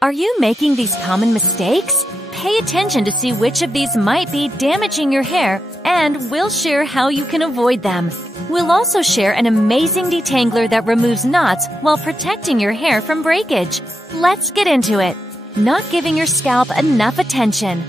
Are you making these common mistakes? Pay attention to see which of these might be damaging your hair, and we'll share how you can avoid them. We'll also share an amazing detangler that removes knots while protecting your hair from breakage. Let's get into it. Not giving your scalp enough attention.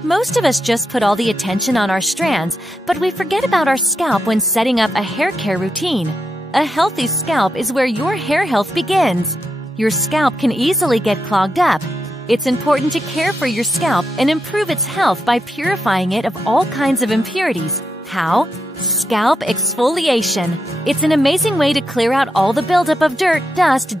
Most of us just put all the attention on our strands, but we forget about our scalp when setting up a hair care routine. A healthy scalp is where your hair health begins. Your scalp can easily get clogged up. It's important to care for your scalp and improve its health by purifying it of all kinds of impurities. How? Scalp exfoliation. It's an amazing way to clear out all the buildup of dirt, dust,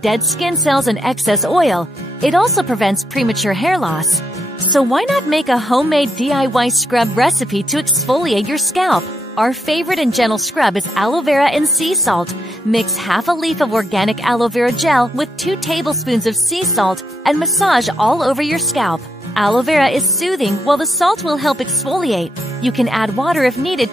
dead skin cells, and excess oil. It also prevents premature hair loss. So why not make a homemade DIY scrub recipe to exfoliate your scalp? Our favorite and gentle scrub is aloe vera and sea salt. Mix half a leaf of organic aloe vera gel with two tablespoons of sea salt and massage all over your scalp. Aloe vera is soothing while the salt will help exfoliate. You can add water if needed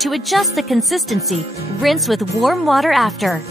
to adjust the consistency. Rinse with warm water after.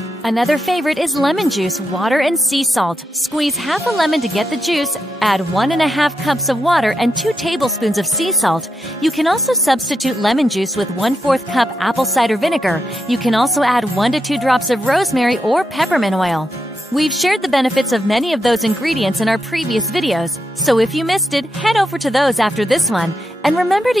Another favorite is lemon juice, water, and sea salt. Squeeze half a lemon to get the juice, add one and a half cups of water and two tablespoons of sea salt. You can also substitute lemon juice with one fourth cup apple cider vinegar. You can also add one to two drops of rosemary or peppermint oil. We've shared the benefits of many of those ingredients in our previous videos, so if you missed it, head over to those after this one. And remember to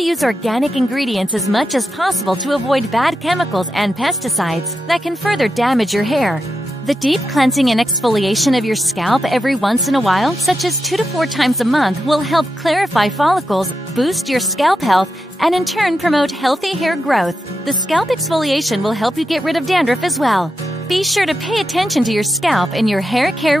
use organic ingredients as much as possible to avoid bad chemicals and pesticides that can further damage your hair. The deep cleansing and exfoliation of your scalp every once in a while, such as two to four times a month, will help clarify follicles, boost your scalp health, and in turn promote healthy hair growth. The scalp exfoliation will help you get rid of dandruff as well. Be sure to pay attention to your scalp in your hair care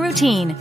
routine.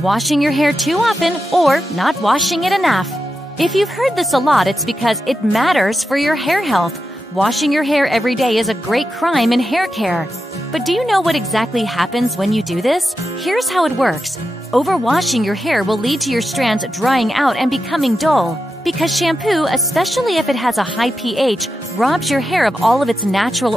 Washing your hair too often or not washing it enough. If you've heard this a lot, it's because it matters for your hair health. Washing your hair every day is a great crime in hair care. But do you know what exactly happens when you do this? Here's how it works. Overwashing your hair will lead to your strands drying out and becoming dull. Because shampoo, especially if it has a high pH, robs your hair of all of its natural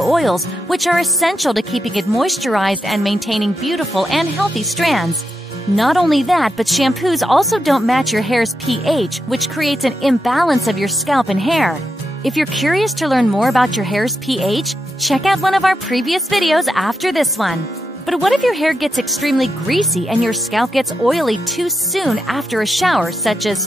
oils, which are essential to keeping it moisturized and maintaining beautiful and healthy strands. Not only that, but shampoos also don't match your hair's pH, which creates an imbalance of your scalp and hair. If you're curious to learn more about your hair's pH, check out one of our previous videos after this one. But what if your hair gets extremely greasy and your scalp gets oily too soon after a shower, such as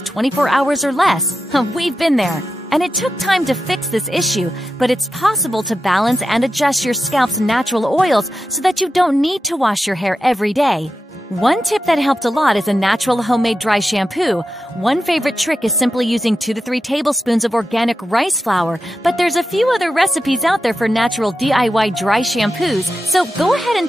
24 hours or less? We've been there. And it took time to fix this issue, but it's possible to balance and adjust your scalp's natural oils so that you don't need to wash your hair every day. One tip that helped a lot is a natural homemade dry shampoo. One favorite trick is simply using 2 to 3 tablespoons of organic rice flour, but there's a few other recipes out there for natural DIY dry shampoos, so go ahead and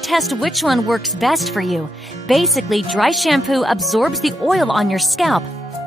test which one works best for you. Basically, dry shampoo absorbs the oil on your scalp,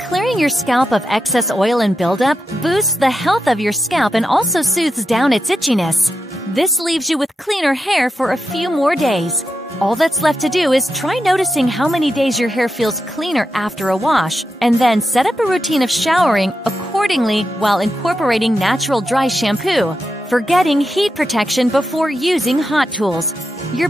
Clearing your scalp of excess oil and buildup boosts the health of your scalp and also soothes down its itchiness. This leaves you with cleaner hair for a few more days. All that's left to do is try noticing how many days your hair feels cleaner after a wash, and then set up a routine of showering accordingly while incorporating natural dry shampoo. Forgetting heat protection before using hot tools. You're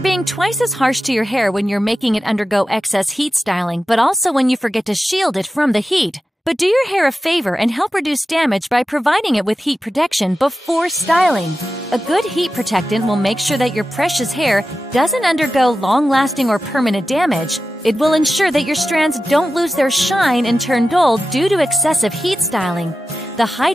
being twice as harsh to your hair when you're making it undergo excess heat styling, but also when you forget to shield it from the heat. But do your hair a favor and help reduce damage by providing it with heat protection before styling. A good heat protectant will make sure that your precious hair doesn't undergo long lasting or permanent damage. It will ensure that your strands don't lose their shine and turn dull due to excessive heat styling. The high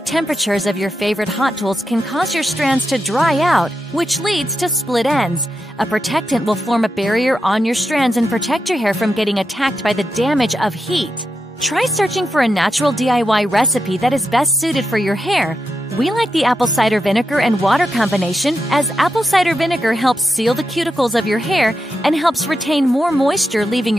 temperatures of your favorite hot tools can cause your strands to dry out, which leads to split ends. A protectant will form a barrier on your strands and protect your hair from getting attacked by the damage of heat. Try searching for a natural DIY recipe that is best suited for your hair. We like the apple cider vinegar and water combination as apple cider vinegar helps seal the cuticles of your hair and helps retain more moisture leaving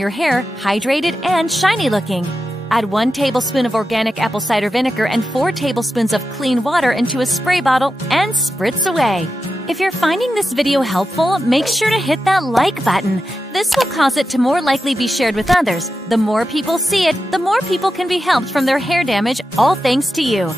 your hair hydrated and shiny looking. Add 1 tablespoon of organic apple cider vinegar and 4 tablespoons of clean water into a spray bottle and spritz away. If you're finding this video helpful, make sure to hit that like button. This will cause it to more likely be shared with others. The more people see it, the more people can be helped from their hair damage, all thanks to you.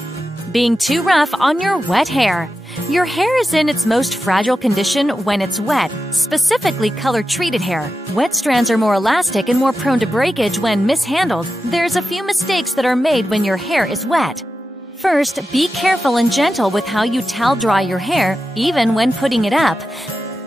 Being too rough on your wet hair. Your hair is in its most fragile condition when it's wet, specifically color treated hair. Wet strands are more elastic and more prone to breakage when mishandled. There's a few mistakes that are made when your hair is wet. First, be careful and gentle with how you towel dry your hair, even when putting it up.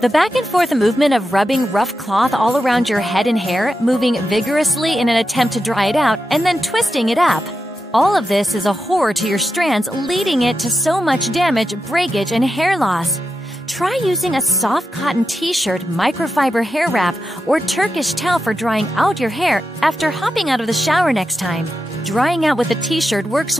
The back and forth movement of rubbing rough cloth all around your head and hair, moving vigorously in an attempt to dry it out, and then twisting it up. All of this is a horror to your strands, leading it to so much damage, breakage, and hair loss. Try using a soft cotton t-shirt, microfiber hair wrap, or Turkish towel for drying out your hair after hopping out of the shower next time. Drying out with a t-shirt works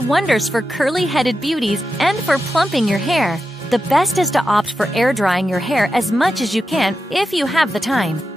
wonders for curly-headed beauties and for plumping your hair. The best is to opt for air drying your hair as much as you can if you have the time.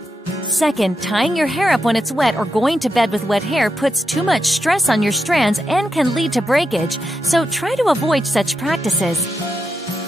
Second, tying your hair up when it's wet or going to bed with wet hair puts too much stress on your strands and can lead to breakage, so try to avoid such practices.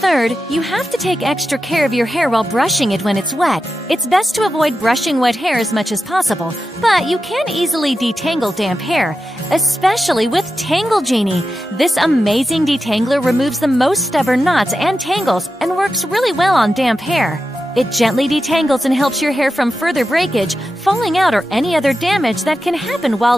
Third, you have to take extra care of your hair while brushing it when it's wet. It's best to avoid brushing wet hair as much as possible, but you can easily detangle damp hair, especially with Tangle Genie. This amazing detangler removes the most stubborn knots and tangles and works really well on damp hair. It gently detangles and helps your hair from further breakage, falling out, or any other damage that can happen while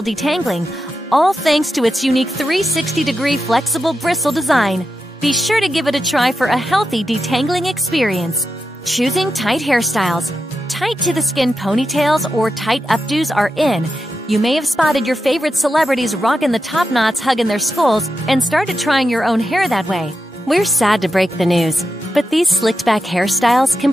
detangling, all thanks to its unique 360 degree flexible bristle design. Be sure to give it a try for a healthy detangling experience. Choosing tight hairstyles. Tight to the skin ponytails or tight updos are in. You may have spotted your favorite celebrities rocking the top knots hugging their skulls and started trying your own hair that way. We're sad to break the news, but these slicked back hairstyles can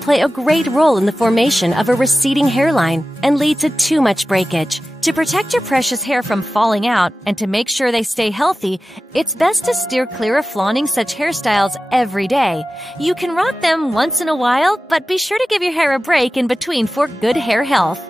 play a great role in the formation of a receding hairline and lead to too much breakage. To protect your precious hair from falling out and to make sure they stay healthy, it's best to steer clear of flaunting such hairstyles every day. You can rock them once in a while, but be sure to give your hair a break in between for good hair health.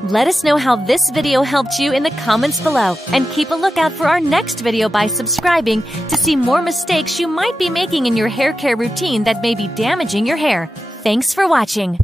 Let us know how this video helped you in the comments below and keep a lookout for our next video by subscribing to see more mistakes you might be making in your hair care routine that may be damaging your hair. Thanks for watching.